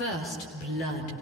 First blood.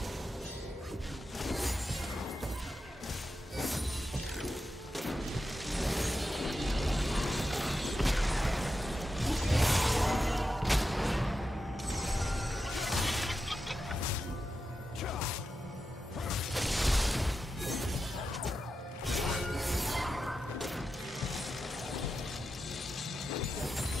Red team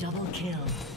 double kill.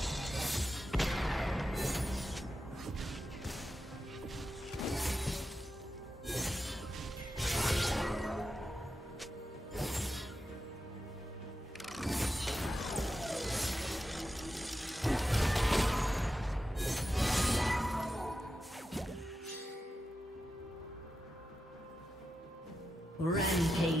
Rampage.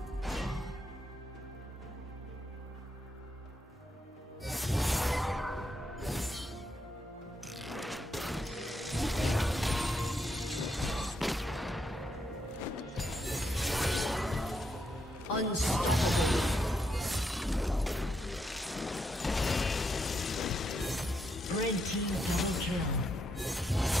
Team double kill.